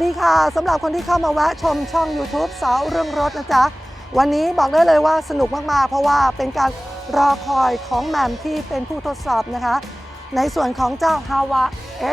วัสดีค่ะสำหรับคนที่เข้ามาแวะชมช่อง YouTube สาวเรื่องรถนะจ๊ะ วันนี้บอกได้เลยว่าสนุกมาก ๆ เพราะว่าเป็นการรอคอยของแหม่มที่เป็นผู้ทดสอบนะคะ ในส่วนของเจ้า h a w a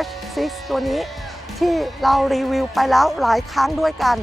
H6 ตัวนี้ ที่เรารีวิวไปแล้วหลายครั้งด้วยกัน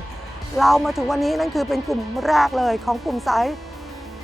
เรามาถึงวันนี้นั่นคือเป็นกลุ่มแรกเลยของกลุ่มสาย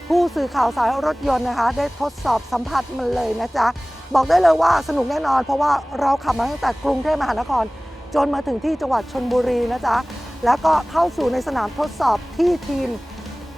ผู้สื่อข่าวสายรถยนต์นะคะ ได้ทดสอบสัมผัสมันเลยนะจ๊ะ บอกได้เลยว่าสนุกแน่นอน เพราะว่าเราขับมาตั้งแต่กรุงเทพมหานคร จนมาถึงที่จังหวัดชนบุรีนะจ๊ะ แล้วก็เข้าสู่ในสนามทดสอบที่ทีม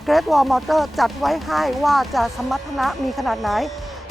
Great Wall Motor จัดไว้ให้ว่าจะสมรรถนะมีขนาดไหน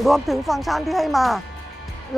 รวมถึงฟังก์ชันที่ให้มา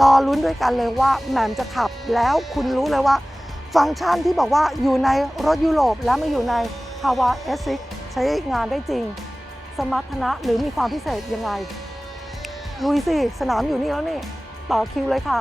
รอลุ้นด้วยกันเลยว่าแหม่มจะขับ แล้วคุณรู้เลยว่า ฟังก์ชันที่บอกว่าอยู่ในรถยุโรปและไม่อยู่ใน h a w a S6 ใช้งานได้จริง สมรรถนะหรือมีความพิเศษยังไงลุยสิ สนามอยู่นี่แล้วนี่ ต่อคิวเลยค่ะ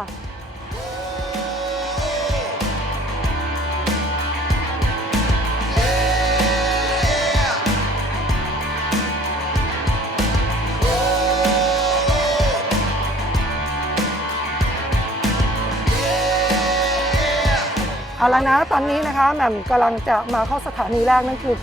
เอาละนะตอนนี้นะคะแหม่มกำลังจะมาเข้าสถานีแรกนั่นคือ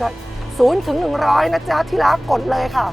ศูนย์ถึง100นะจ๊ะที่รักกดเลยค่ะ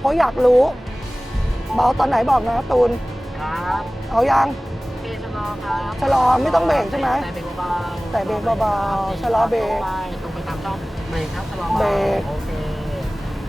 เพราะอยากรู้ เบาตอนไหนบอกนะตูน ครับเอายังเบรกชะลอครับชะลอไม่ต้องเบรกใช่ไหม แต่เบรกเบาๆแต่เบรกเบาๆชะลอเบรกตรงไปตามช่องเบรกครับชะลอเบรกโอเค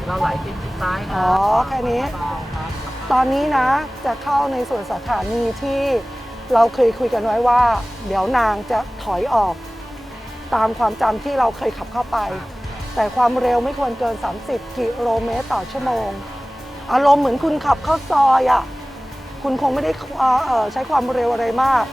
เราไหลขึ้นทิศซ้ายครัอ๋อแค่นี้ เบาๆครับตอนนี้นะจะเข้าในส่วนสถานีที่ เราเคยคุยกันไว้ว่า เดี๋ยวนางจะถอยออกตามความจำที่เราเคยขับเข้าไป แต่ความเร็วไม่ควรเกิน 30 กิโลเมตรต่อชั่วโมง อารมณ์เหมือนคุณขับเข้าซอยอะ่ะ คุณคงไม่ได้เอ่อเอ่อใช้ความเร็วอะไรมาก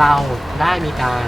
เราได้มีการ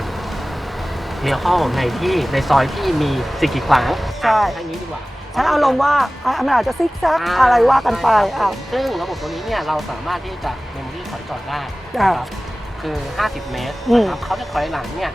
เลี้ยวเข้าในที่ในซอยที่มีสิ่งกีดขวางใช่ทางนี้ดีกว่าใช้อารมณ์ว่าอะมันอาจจะซิกแซกอะไรว่ากันไปครัอะบซึ่งระบบตัวนี้เนี่ยเราสามารถที่จะเมมโมรี่ถอยจอดได้อ่านะครับคือ 50 เมตรอืมนะครับเขาจะถอยหลังเนี่ย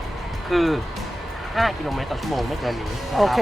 คือ 5 กิโลเมตรต่อชั่วโมงไม่เกินนี้นะโอครับ เค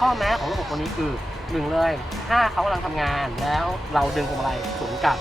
ข้อแม้ของระบบตัวนี้คือหนึ่งเลย ถ้าเขากำลังทำงานแล้วเราดึงพวงมาลัยสวนกลับ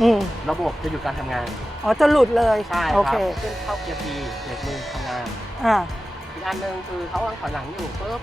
อืม ระบบจะหยุดการทำงาน อ๋อจะหลุดเลยใช่โอคเครับขึ้นเข้าเกียร์พีเบรกมือทำงานอ่าอีกอันหนึ่งคือเขากำลังถอยหลังอยู่ปุ๊บ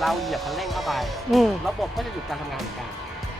เราเหยียบคันเร่งเข้าไป อืมระบบก็จะหยุดการทำงานเหมือนกัน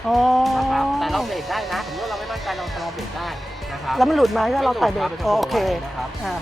อ๋อนะครับแต่เราเบรกได้นะสมมติว่าเราไม่มั่นใจเราชะลอเบรกได้นะครับแล้วมันหลุดไหมถ้าเราไต่เบรกไม่หลุดอ๋อโอเค นะครับอ่า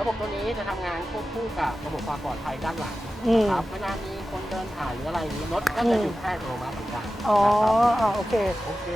ระบบตัวนี้จะทำงานควบคู่กับระบบความปลอดภัยด้านหลังอืมครับเวลามีคนเดินผ่านหรืออะไรอย่างนี้รถก็จะหยุดให้อัตโนมัติเหมือนกันอ๋อนะครับอ่าโอเค โอเค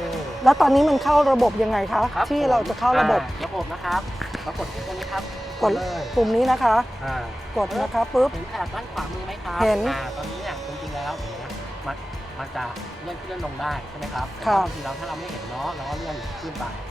แล้วตอนนี้มันเข้าระบบยังไงคะ ครับที่เราจะเข้าระบบอ่าระบบนะครับเรากดที่ตัวนี้ครับกดเลยปุ่มนี้นะคะ อ่ากดนะคะปุ๊บ เห็นแถบด้านขวามือไหมครับเห็นอ่าตอนนี้เนี่ยจริงๆแล้วอย่างเงี้ยมันมันจะเลื่อนขึ้นเลื่อนลงได้ใช่ไหมครับแต่ค่ะว่าบางทีเราถ้าเราไม่เห็นเนาะเราก็เลื่อนขึ้นไปนะ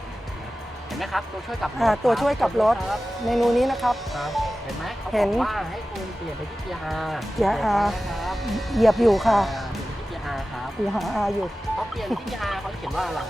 เห็นไหมครับ ตัวช่วยกลับรถอ่าตัวช่วยกลับรถครับเมนูนี้นะครับ ครับ เห็นไหมเขาเห็บอนกว่าให้คุณเปลี่ยนไปที่เกียร์ R เกียร์ R นะครับเหยียบอยู่ค่ะอ่าเปลี่ยนไปที่เกียร์ R ครับกูหาอาอยู่พอเปลี่ยนที่เกียร์ R เขาจะเขียนว่าอะไร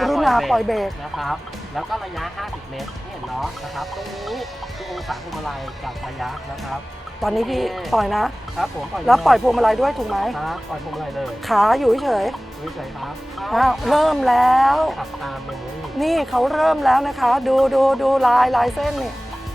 กรุณาปล่อยเบรก นะครับ แล้วก็ระยะ 50 เมตรที่เห็นเนาะนะครับ ตรงนี้คือองศาพวงมาลัยกับระยะนะครับ ตอนนี้พี่โอเคปล่อยนะ ครับผมปล่อยแล้วปล่อยพวงมาลัยด้วยถูกไหมครับปล่อยพวงมาลัยเลยขาอยู่เฉยวิเฉยครับๆอ้าวเริ่มแล้วขับตามเมมโมรี่นี่เขาเริ่มแล้วนะคะ ดูดูดูลายลายเส้นนี่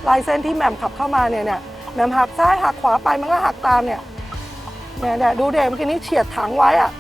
ลายเส้นที่แหม่มขับเข้ามาเนี่ยเนี่ยแหม่มหักซ้ายหักขวาไปมันก็หักตามเนี่ยเนี่ยเนี่ยดูเด็เมื่อกี้นี้เฉียดถังไว้อะ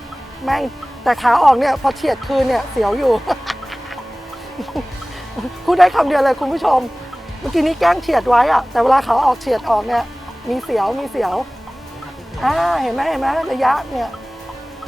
แม่งแต่ขาออกเนี่ยพอเฉียดคืนเนี่ยเสียวอยู่พูดได้คำเดียวเลยคุณผู้ชม เมื่อกี้นี้แกล้งเฉียดไว้อะแต่เวลาขาออกเฉียดออกเนี่ย มีเสียวมีเสียวนะครับที่อ่าเห็นไหมเห็นไหมระยะเนี่ย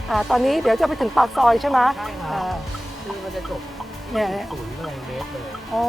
อ่าตอนนี้เดี๋ยวจะไปถึงปากซอยใช่ไหมใช่ครัอ่าบคือมันจะจบเนี่ยเนี่ยศูนย์เลยเมตรเลยอ๋อ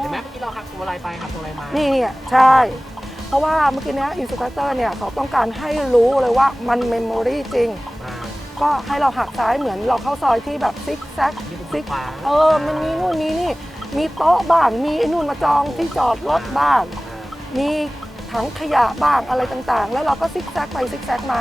เห็นไหมเมื่อกี้เราหักพวงมาลัยไปหักพวงมาลัยมานี่เนี่ยใช่ เพราะว่าเมื่อกี้เนี้อินสตาเตอร์เนี่ยเขาต้องการให้รู้เลยว่ามันเมมโมรีจริง อ่าก็ให้เราหักซ้ายเหมือนเราเข้าซอยที่แบบซิกแซกนี่เป็นซิกขวาเออมันมีนู่นมีนี่ มีโต๊ะบ้างมีไอ้นู่นมาจองที่จอดรถบ้าง อ่ามี ถังขยะบ้างอะไรต่างๆ แล้วเราก็ซิกแซกไปซิกแซกมา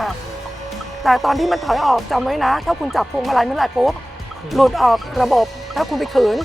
แต่ตอนที่มันถอยออกจำไว้นะ ถ้าคุณจับพวงมาลัยเมื่อไหร่ปุ๊บหลุดออกระบบ ถ้าคุณไปขืน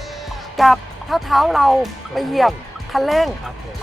กับถ้าเท้าเราไปเหยียบคันเร่ง ครับผม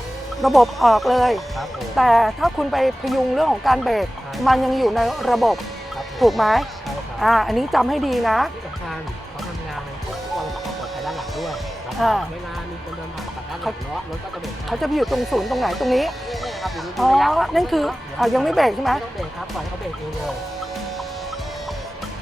มระบบออกเลย ครับผมแต่ถ้าคุณไปพยุงเรื่องของการเบรกใช่มันยังอยู่ในระบบครับผมถูกไหมใช่ครับอ่าอันนี้จำให้ดีนะ ที่สำคัญเขาทำงานควบคู่กับความปลอดภัยด้านหลังด้วยนะคอ่ารับเวลามีคนเดินผ่านตัดด้านหลังเนาะรถก็จะเบรกให้เขาจะไปอยู่ตรงศูนย์ตรงไหนตรงนี้นี่นี่ ครับอยู่อ๋อระยะรับนั่นคือเดี๋วอ่ายังไม่เบรกใช่ไหมไม่ต้องเบรกครับปล่อยให้เขาเบรกเองเลย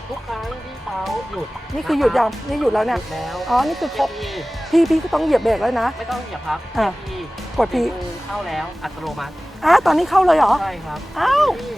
ทุกครั้งที่เขาหยุดนี่คือหยุดยังนี่หยุดแล้วหเนี่ยยุดแล้วอ๋อ นี่คือครบเกียร์ P พี่พี่ก็ต้องเหยียบเบรกแล้วนะ ไม่ต้องเหยียบครับอ่าเกียร์ P กด P มือเข้าแล้วอัตโนมัติอะตอนนี้เข้าเลยเหรอ ใช่ครับอ้าวที่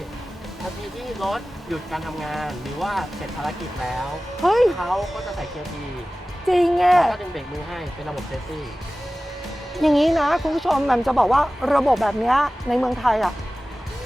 ทันทีที่รถหยุดการทำงาน หรือว่าเสร็จภารกิจแล้ว เฮ้ย เขาก็จะใส่เกียร์ P จริงแง่แล้วก็ดึงเบรกมือให้เป็นระบบเซฟตี้ อย่างนี้นะคุณผู้ชมแหม่มจะบอกว่าระบบแบบเนี้ยในเมืองไทยอะ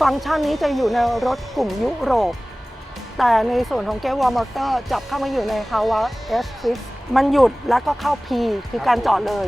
ฟังก์ชันนี้จะอยู่ในรถกลุ่มยุโรป แต่ในส่วนของเกวอร์มอเตอร์จับเข้ามาอยู่ใน h a w a S6 มันหยุดแล้วก็เข้า P คือการจอดเลย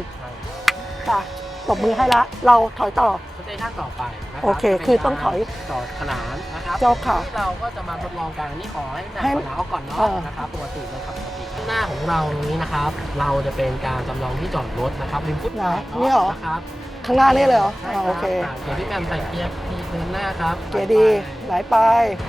ค่ะตบมือให้ละ เราถอยต่อ สเตชันต่อไปนะรับโอเคคือต้องถอยจอดขนานนะครับเจ้าค่ะที่เราก็จะมาทดลองกันนี่ขอให้หนักให้กว่าหนาวก่อนเนาะเออ นะครับปกติเราขับปกติข้างหน้าของเราตรงนี้นะครับ เราจะเป็นการจำลองที่จอดรถนะครับริมฟุตไหนบาทนี่เหรอ นะครับข้างหน้านี่เลยเหรอใช่อ่าครับโอเคอ่าเกียร์พี่แมมใส่เกียร์พีพื้นหน้าครับเก๋ดีไหลไป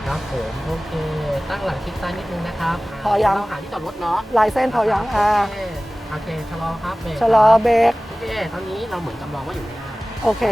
ครับผมโอเค ตั้งหลังชิดซ้ายนิดนึงนะครับพอยัง เราหาที่จอดรถเนาะ ลายเส้นพอยังอ่าโอเคโอเคชะลอครับเบรกชะลอเบรกโอเคตอนนี้เราเหมือนจำลองว่าอยู่ในห้างโอเค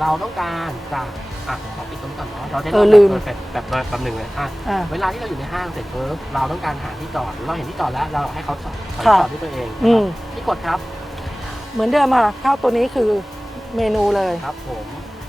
เราต้องการจากอะผมขอปิดตรงนี้ก่อนเนาะเราจะเออลืม แบบแบบแบบแบบหนึ่งเลยอะอ่า เวลาที่เราอยู่ในห้างเสร็จปุ๊บเราต้องการหาที่จอดเราเห็นที่จอดแล้วเราให้เขาจอดเขาค่ะ จอดด้วยตัวเองอืมที่กดครับเหมือนเดิมอะข้าวตัวนี้คือเมนูเลย ครับ ผม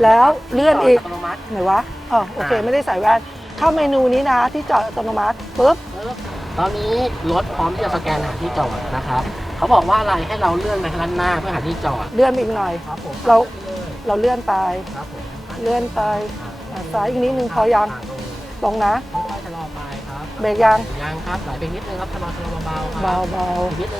แล้วเลื่อนอีกจดอัตโนมัติ ไหนวะอ๋อโอเคไม่ได้ใส่แว่นเข้าเมนูนี้นะ ที่จอดอัตโนมัติปุ๊บปึ๊บ ตอนนี้รถพร้อมที่จะสแกนหาที่จอดนะครับเขาบอกว่าอะไรให้เราเลื่อนไปข้างด้านหน้าเพื่อหาที่จอดเลื่อนไปอีกหน่อย ครับผมเรา ไปเลย เราเลื่อนไป ครับผมเลื่อนไปอะอะซ้ายอีกนิดนึงพอยังะลงตรงนะค่อยๆชะลอไปครับเบรกยังยังครับไหลไปนิดนึงครับชะลอชะลอเบาๆคเบารับเบา อีกนิดนึ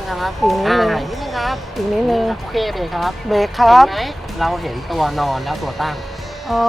งครับอีกนิดนึงอ่าอีกนิดนึงครับอีกนิดนึงโอเคเบรกครับเบรกครับ เห็นไหมเราเห็นตัวนอนแล้วตัวตั้งอ๋อ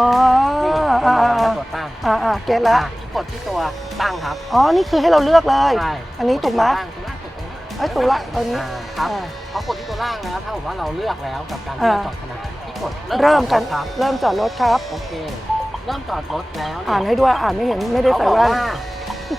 นี่ตัวอ่านอนอ่าแล้วตัวตั้งอ่าอ่าเก็ตแล้วอะที่กดที่ตัวตั้งครับอ๋อนี่คือให้เราเลือกเลย ใช่อันนี้ถูกไหม ตัวตั้งตัวล่างกดตรงนี้ไอ้ยตัวละตัวนี้อ่าครับอ่า พอกดที่ตัวล่างแล้วถ้าบอกว่าเราเลือกแล้วกับการที่อ่าจะจอดขนาดที่ กดเริ่มกัน ครับเริ่มจอดรถครับ โอเค เริ่มจอดรถแล้วอ่านให้ด้วยอ่านไม่เห็นไม่ได้เขาใส่บอกแว่นว่า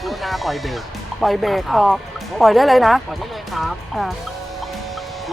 ดูนาปล่อยเบรกปล่อยเบรกออก ปล่อยได้เลยนะ ปล่อยได้เลยครับอ่า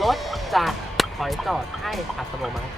รถจะถอยจอดให้อัตโนมัติ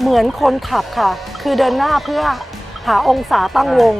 เหมือนคนขับค่ะ คือเดินหน้าเพื่อหาองศาตั้งวง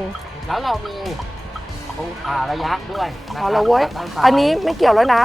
แล้วเรามีองศาระยะด้วยนะคอ๋รัอบเราเว้ย ด้าซ้ายอันนี้ไม่เกี่ยวแล้วนะ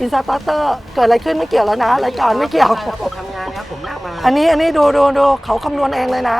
อินสตาเตอร์เกิดอะไรขึ้นไม่เกี่ยวแล้วนะรายการไม่เกี่ยว ระบบทำงานครับผมลากมาอันนี้อันนี้ดูดูดูเขาคำนวณเองเลยนะ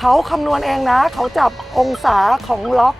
เขาคำนวณเองนะ เขาจับองศาของล็อก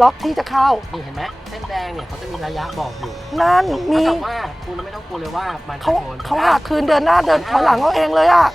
ล็อกที่จะเข้า นี่เห็นไหมเส้นแดงเนี่ยเขาจะมีระยะบอกอยู่นั่นมีถ้าเกิดว่าคุณไม่ต้องกลัวเลยว่ามันจะเขาชนเขาหักคืนเดินหน้าเดินถอยหลังเอาเองเลยอะ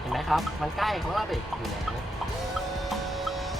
เห็นไหมครับ มันใกล้เขาก็เบรกอยู่แล้ว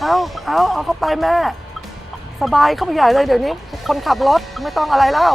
เอาเอาเอาเข้าไปแม่ สบายเข้าไปใหญ่เลยเดี๋ยวนี้ คนขับรถไม่ต้องอะไรแล้ว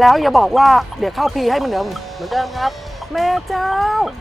แล้วอย่าบอกว่าเดี๋ยวเข้าพีให้มันเดิมเหมือนเดิมครับแม่เจ้า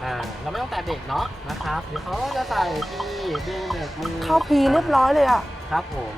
อ่าเราไม่ต้องแตะเบรกเนาะนะครับเดี๋ยวเขาก็จะใส่ที่ดึงเบรกมือเข้าพีเรียบร้อยเลยอะครับผม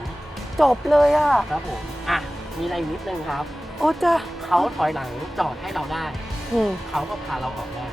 จบเลยอะครับผมอะมีอะไรอีกนิดนึงครับ โอ้จ้าเขาถอยหลังจอดให้เราได้ อืมเขาก็พาเราออกได้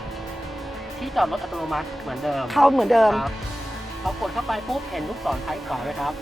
ที่จอดรถอัตโนมัติเหมือนเดิม เข้าเหมือนเดิม ครับพอกดเข้าไปปุ๊บเห็นลูกศรซ้ายขวาไหมครับ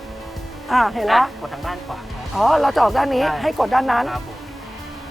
อ่าเห็นแล้วอะกดทางด้านขวาครับ อ๋อเราจะออกด้านนี้ใช่ ให้กดด้านนั้น ครับผม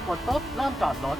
กดปุ๊บเริ่มจอดรถ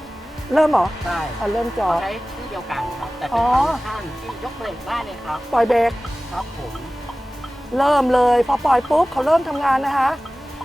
เริ่มเหรอได้อ่าเริ่มจอดใช้ที่เดียวกันครับ แต่อ๋เป็นอฟังก์ชันที่ยกเบรกได้เลยครับ ปล่อยเบรกครับผม เริ่มเลย พอปล่อยปุ๊บเขาเริ่มทำงานนะคะ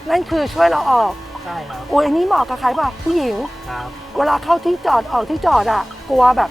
นั่นคือช่วยเราออกใช่ครับโอ้ยอันนี้เหมาะกับใครป่ะผู้หญิง ครับเวลาเข้าที่จอดออกที่จอดอะกลัวแบบ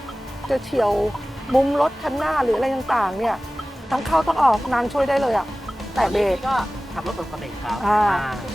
จะเฉียวมุมรถคันหน้าหรืออะไรต่างๆ เนี่ย ทั้งเข้าต้องออกนางช่วยได้เลยอะแต่เบรกตอนนี้ก็ ขับรถปกติครับอ่า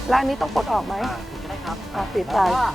และอันนี้ต้องกดออกไหม อ่าปิดก็ได้ครับอ่าปิดไป แล้วก็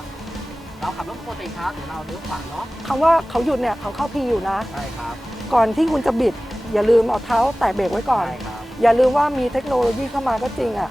เราขับรถปกติครับเดี๋ยวเราเลี้ยวขวาเนาะคำว่าเขาหยุดเนี่ยเขาเข้าพีอยู่นะ ใช่ครับก่อนที่คุณจะบิด อย่าลืมเอาเท้าแตะเบรกไว้ก่อน ใช่ครับอย่าลืมว่ามีเทคโนโลยีเข้ามาก็จริงอะ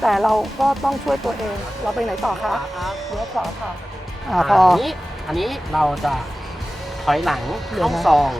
แต่เราก็ต้องช่วยตัวเอง เราไปไหนต่อขคะวาครับเลี้ยวขวาค่ะอ่าพอ นนี้อันนี้เราจะถอยหลังเดี๋ยวเข้านะ ซอง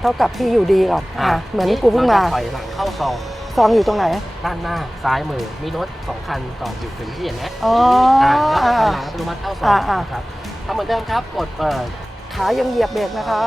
เท่ากับที่อยู่ดีก่อนอ่าเหมือนกูเพิ่งมา รจะถอยหลังเข้าซอง ซองอยู่ตรงไหน ด้านหน้าซ้ายมือมีรถสองคันจอดอยู่ถึงที่เห็นไหมอ๋ออ่าแล้วก็ถอยหลัอ่างอัตโนมัติเข้าซองอ่าอ่านะครับทำเหมือนเดิมครับกดเปิดขายังเหยียบเบรกนะคะ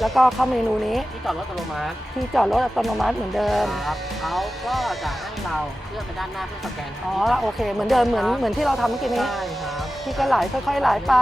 แล้วก็เข้าเมนูนี้ที่จอดรถอัตโนมัติที่จอดรถอัตโนมัติเหมือนเดิม ครับเขาก็จะให้เราเคลื่อนไปด้านหน้าเพื่อสแกนอ๋อ โอเค เหมือนเดิม เหมือน เหมือนที่เราทำเมื่อกี้นี้ ใช่ครับ ที่ก็ไหลค่อยๆไหลไป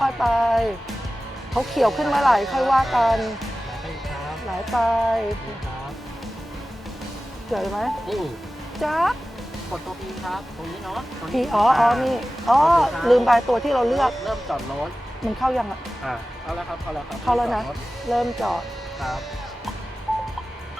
ค่อยๆไป เขาเขียวขึ้นมาไหลค่อยว่ากัน ไหลไปอีกครับไหลไป นี่ครับเจอไหมนี่จ๊ะกดตัวพีครับ ตรงนี้เนาะตรงนี้พี่อ๋ออ๋อนี่อ๋อลืมไปตัวที่เราเลือกเริ่มจอดรถมันเข้ายังอะ อ่าเข้าแล้วครับเข้าแล้วครับเข้าแล้วนะ จอดรถเริ่มจอดครับ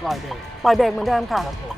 ปล่อยเบรกปล่อยเบรกเหมือนเดิมค่ะ ครับผม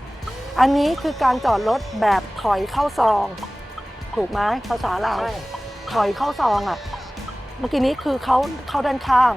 อันนี้คือการจอดรถแบบถอยเข้าซอง ถูกไหมภาษาเรา ใช่ถอยเข้าซองอะ เมื่อกี้นี้คือเขาเข้าด้านข้าง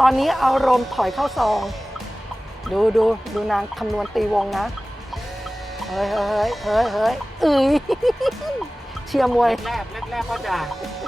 ตอนนี้อารมณ์ถอยเข้าซอง ดูดูดูนางคำนวณตีวงนะ เฮ้ยเฮ้ยเฮ้ยเฮ้ยเอ้ยเชียร์มวย แรกแรกแรกก็จะ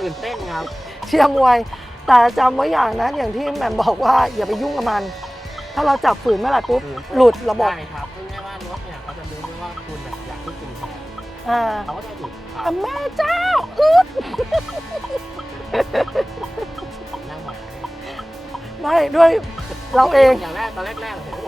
ตื่นเต้นครับ เชียร์มวย แต่จำไว้อย่างนะอย่างที่แหม่มบอกว่าอย่าไปยุ่งกับมัน ถ้าเราจับฝืนเมื่อไหร่ปุ๊บ หลุดระบบใช่ครับเพิ่งแค่ว่ารถเนี่ยเขาจะรู้ด้วยว่าคุณเนี่ยอยากขึ้นจริงแทนอ่าเขาก็จะหยุดครับอะแม่เจ้าอึดนั่งไหวไหมไม่ด้วยเราเองอย่างแรกตอนแรกๆผมก็บ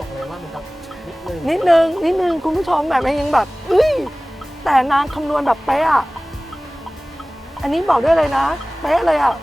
อก นิดนึงนิดนึงนิดนึงคุณผู้ชมแบบยังแบบเอ้ยแต่นางคำนวณแบบเป๊ะอะอันนี้บอกได้เลยนะเป๊ะเลยอะ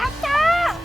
อาจารย์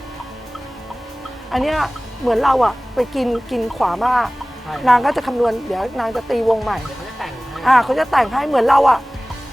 อันเนี้ยเหมือนเราอะไปกินกินขวามาก ใช่นางก็จะคำนวณเดี๋ยวนางจะตีวงใหม่ เดี๋ยวเขาจะแต่งให้อ่าเขาจะแต่งให้เหมือนเราอะ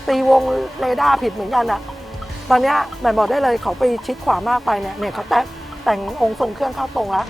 ตีวงเรดาร์ผิดเหมือนกันอะตอนเนี้ยแหม่บอกได้เลยเขาไปชิดขวามากไปเนี่ยเนี่ยเขาแต่งแต่งองค์ทรงเครื่องเข้าตรงแล้ว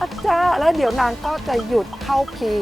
อาจารย์แล้วเดี๋ยวนางก็จะหยุดเข้าพี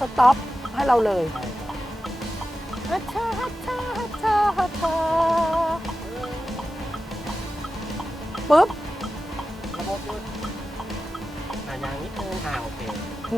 สต็อปให้เราเลยอาจารย์อาจารย์อาจารย์อาจารย์ปุ๊บระบบหยุดอะอย่างนิดนึงอ่าโอเค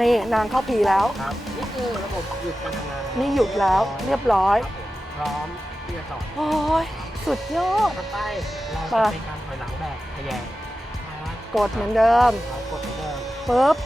นี่นางเข้าพีแล้ว ครับนี่คือระบบหยุดการทำงานนี่หยุดแล้วเรียบร้อย ครับผมพร้อมที่จะจอดโอ้ยสุดยอดถัดไปเราไปจะเป็นการถอยหลังแบบทะแยงนะครับ กดเหมือนเดิมเรากดเหมือนเดิมปุ๊บ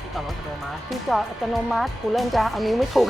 ที่จอดรถอัตโนมัติที่จอดอัตโนมัติกูเริ่มจะเอานิ้วไม่ถูก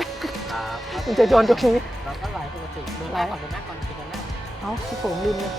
ครับมันจะโดนตรงนี้ เราก็ไหลปกติเดินหน้าก่อนเดินหน้าก่อนติดกันหน้าเอ้าที่ผมลืมเลย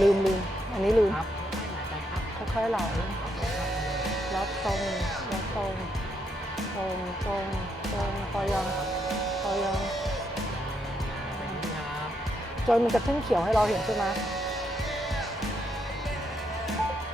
ลืมลืมอันนี้ลืมครับให้ไหลไปครับค่อยๆไหลแล้วตรงแล้วตรงตรงตรงตรงพอยังพอยังเป็นอย่างนี้ครับจนมันจะขึ้นเขียวให้เราเห็นใช่ไหม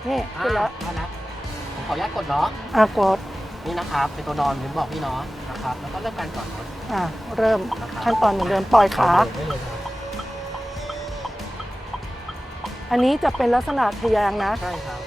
นี่อ่าขึ้นแล้วได้แล้วผมขออนุญาตกดเนาะอะกดนี่นะครับ เป็นตัวนอนลืมบอกพี่เนาะนะครับ แล้วก็เริ่มการก่อนเนาะอะเริ่มนะครับขั้นตอนเหมือนเดิมปล่อยขา ได้เลยครับอันนี้จะเป็นลักษณะทะแยงนะ ใช่ครับ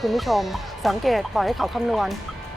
คุณผู้ชม สังเกตปล่อยให้เขาคำนวณ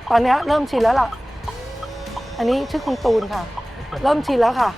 ตอนเนี้ยเริ่มชินแล้วล่ะ อันนี้ชื่อคุณตูนค่ะ เริ่มชินแล้วค่ะ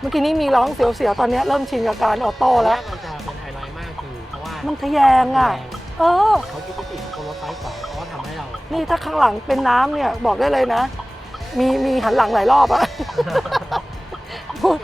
เมื่อกี้นี้มีร้องเสียวๆตอนเนี้ยเริ่มชินกับการออโต้แล้ว มันจะเป็นไฮไลท์มากคือเพราะว่า มันทะแยงอะ แรง เออ เขาคิดมิติของตัวรถไฟฟ้าเขาก็ทำให้เรา นี่ถ้าข้างหลังเป็นน้ำเนี่ยบอกได้เลยนะ มีมีหันหลังหลายรอบอะพูด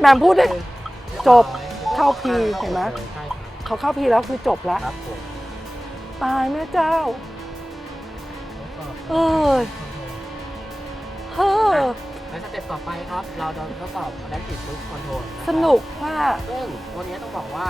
แหม่มพูดได้ จบเข้า P เห็นไหม ใช่ครับเขาเข้าพีแล้วคือจบแล้วครับผมตายแม่เจ้าเออเฮ้อในสเต็ปต่อไปครับ เราจะทดสอบ Adaptive Cruise Control ะครับสนุกมากซึ่งวันนี้ต้องบอกว่า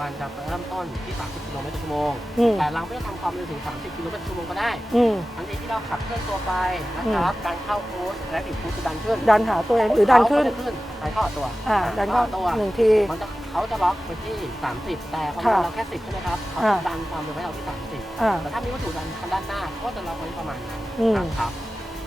มันจะเริ่มต้นที่ 30 กิโลเมตรต่อชั่วโมง อืมแต่เราไม่ต้องทำความเร็วถึง 30 กิโลเมตรต่อชั่วโมงก็ได้อืม ทันทีที่เราขับเคลื่อนตัวไปนะครับ การเข้าโค้ช Adaptive Cruise จะดันขึ้นดันหาตัวเองหรือดันขึ้น เขาก็จะขึ้นดันเข้าหาตัว อ่า ดันเข้าตัวหนึ่งที มันจะเขาจะล็อกไปที่ 30 แต่ความเร็วเราแค่ 10 ใช่ไหมครับ เขาอ่าจะดันความเร็วให้เราที่ 30 อ่า แต่ถ้ามีวัตถุดันคันด้านหน้า ก็จะล็อกไว้ประมาณนั้นอืม นะครับ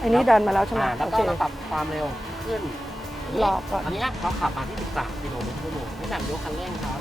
อันนี้ดันมาแล้วใช่ไหมอ่าแล้วโอก็เค เราปรับความเร็วขึ้นรอก่อน อันเนี้ยเราขับมาที่ 13 กิโลเมตรชั่วโมงไม่แต่ยกคันเร่งครับ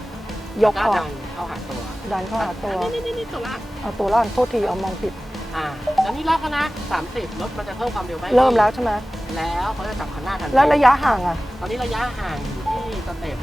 ยกก็ออก ดันเข้าหาตัวดันเข้าหาตัว นี่นี่นี่ตัวละเอาตัวล่างโทษทีเอามองผิด อ่าแล้วนี่ล็อกแล้วนะ30รถมันจะเพิ่มความเร็วไปเริ่มแล้วใช่ไหมแล้วเขาจะจับคันหน้าทันทีแล้วระยะห่างอะตอนนี้ระยะห่างอยู่ที่สเต็ป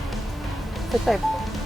สเต็ป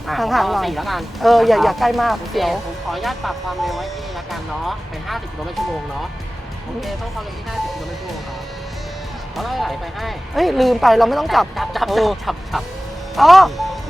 อ่ห่างๆหน่อย สี่แล้วกันเอออย่านะอคย่ารับใกล้มากโอเคเดี๋ยวผมขออนุญาตปรับความเร็วไว้ที่ละกันเนาะเป็น 50กิโลเมตรชั่วโมงเนาะโอเคเพิ่มความเร็วที่50กิโลเมตรชั่วโมงครับเขาไล่ไหลไปให้เอ้ยลืมไปเราไม่ต้องจับจับจับเออจับจับ อ๋อ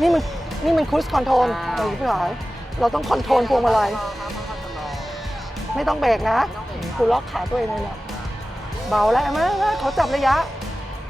นี่มัน นี่มันครู i คอนโทรลอ่าเออพี่หายเราต้องคอนโทรลพวงมาลัยครับค่อยๆชะลอไม่ต้องเบรกนะไม่ต้องเบรกกูล็อกขาตัวเองเลยเนี่ยเบาแล้วเห็นไหมเขาจับระยะ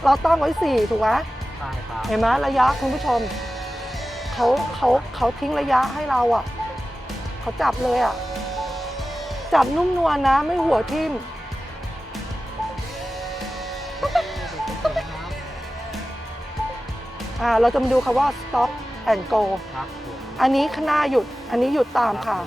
เราตั้งไว้สี่ถูกไหมใช่ครับเห็นไหมระยะคุณผู้ชมเขาเขาเขาทิ้งระยะให้เราอะเขาจับเลยอะจับนุ่มนวลนะ ไม่หัวทิ่มอ่าเราจะมาดูคำว่า stop and go ครับผมอันนี้ข้างหน้าหยุด อันนี้หยุดตามค่ะ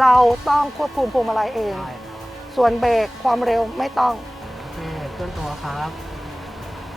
เราต้องควบคุมพวงมาลัยเองใช่ครับส่วนเบรกความเร็วไม่ต้อง โอเคเคลื่อนตัวครับ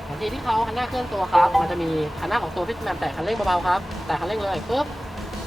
บางทีที่เขาคันหน้าเคลื่อนตัวครับ มันจะมีคันหน้าของตัวที่แมนแตะคันเร่งเบาๆครับ แต่คันเร่งเลยปุ๊บ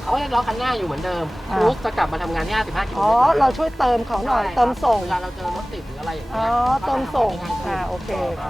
เขาก็จะล็อกคันหน้าอยู่เหมือนเดิมอ่ารูสจะกลับมาทำงานที่55กิโลอ๋อ เมตรเราช่วยเติมเขาหน่อยใช่ครับเติมส่ง เวลาเราเจอรถติดหรืออะไรอย่างอ๋เงี้อย เติมส่งก็จะทำให้ง่ายขึ้นอ่า โอเคส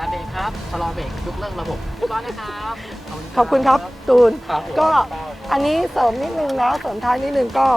ตาร์ทเบรกครับชะลอเบรกยกเลิกระบบเรียบร้อยนะครับขอบคุณครับตูน ครับผม ก็อันนี้เสริมนิดนึงนะเสริมท้ายนิดนึงก็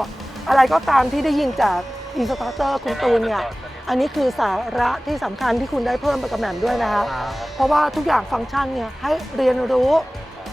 อะไรก็ตามที่ได้ยินจากอินสตาเตอร์คุณตูนเนี่ยอันนี้คือสาระที่สำคัญที่คุณได้เพิ่มไปกับแหม่มด้วยนะคะ ครับ เพราะว่าทุกอย่างฟังก์ชันเนี่ยให้เรียนรู้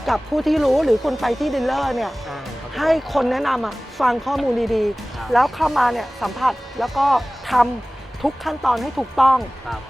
กับผู้ที่รู้หรือคุณไปที่ดีลเลอร์เนี่ยอ่าครับ ให้คนแนะนำอะฟังข้อมูลดีครับ ๆ แล้วเข้ามาเนี่ยสัมผัสแล้วก็ทำทุกขั้นตอนให้ถูกต้อง ครับ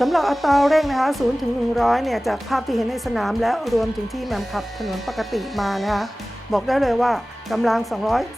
สำหรับอัตราเร่งนะคะ0ถึง100 เนี่ย จากภาพที่เห็นในสนามและรวมถึงที่แมมขับถนนปกติมานะคะบอกได้เลยว่ากำลัง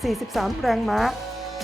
243 แรงม้า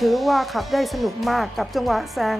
ถือว่าขับได้สนุกมากกับจังหวะแซง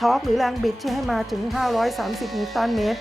ทอร์กหรือแรงบิดที่ให้มาถึง 530 นิวตันเมตร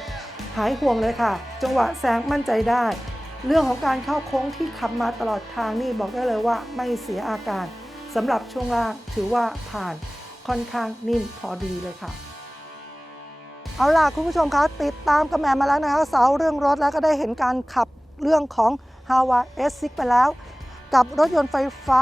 หายห่วงเลยค่ะ จังหวะแซงมั่นใจได้ เรื่องของการเข้าโค้งที่ขับมาตลอดทางนี่บอกได้เลยว่าไม่เสียอาการสำหรับช่วงล่างถือว่าผ่านค่อนข้างนิ่มพอดีเลยค่ะ เอาล่ะคุณผู้ชมคะติดตามกระแมมาแล้วนะคะเสาเรื่องรถแล้วก็ได้เห็นการขับเรื่องของ h a w a S6 ไปแล้ว กับรถยนต์ไฟฟ้า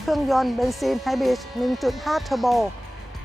เครื่องยนต์เบนซินไฮบริด1.5 เทอร์โบ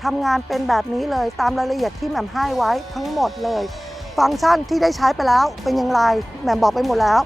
ทำงานเป็นแบบนี้เลยตามรายละเอียดที่แหม่มให้ไว้ทั้งหมดเลย ฟังก์ชันที่ได้ใช้ไปแล้วเป็นอย่างไรแหม่มบอกไปหมดแล้ว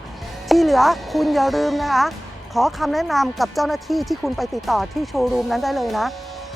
ที่เหลือคุณอย่าลืมนะคะ ขอคำแนะนำกับเจ้าหน้าที่ที่คุณไปติดต่อที่โชว์รูมนั้นได้เลยนะ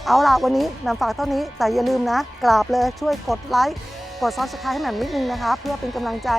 เอาล่ะวันนี้แหม่มฝากเท่านี้แต่อย่าลืมนะกราบเลยช่วยกดไลค์ กด subscribe ให้แหม่มนิดนึงนะคะ เพื่อเป็นกำลังใจ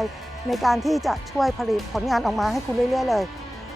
ในการที่จะช่วยผลิตผลงานออกมาให้คุณเรื่อย ๆ เลย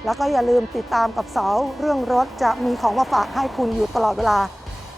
แล้วก็อย่าลืมติดตามกับเสาเรื่องรถจะมีของมาฝากให้คุณอยู่ตลอดเวลา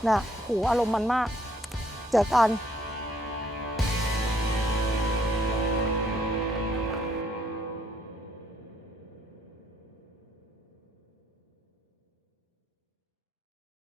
นะหูอารมณ์มันมาก เจอกัน